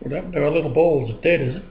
What happened to our little balls? It's dead, is it?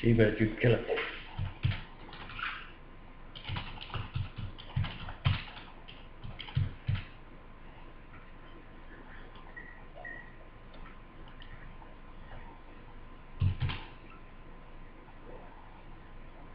Gee, but you kill it.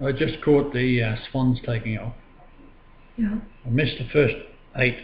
I just caught the uh, swans taking off. Yeah. I missed the first eight.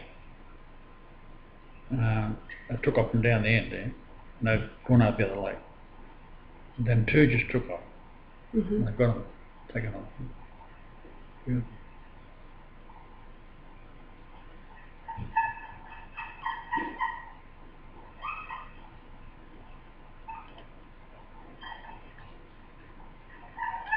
Um, I took off from down the end there, and they've gone up the other lake. And then two just took off, hmm and I got them taken off. Good.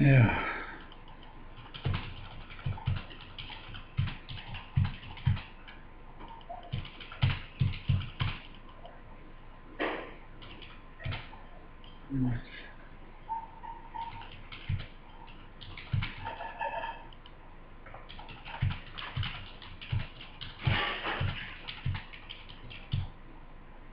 Yeah. There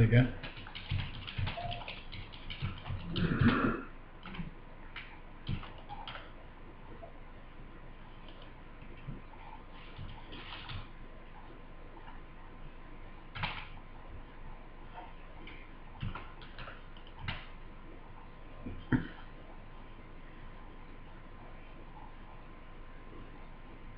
you go.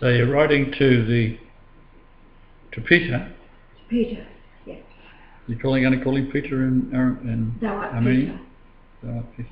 So you're writing to the to Peter. Peter. Yeah. You're calling going to call him Peter in in Thou art? Peter. Uh, Peter.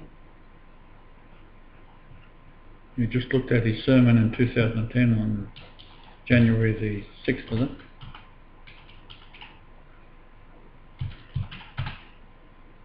You just looked at his sermon in 2010 on January the 6th, was it?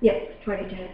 Yep, 2010.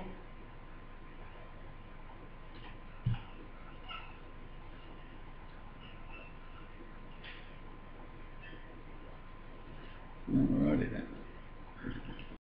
with it.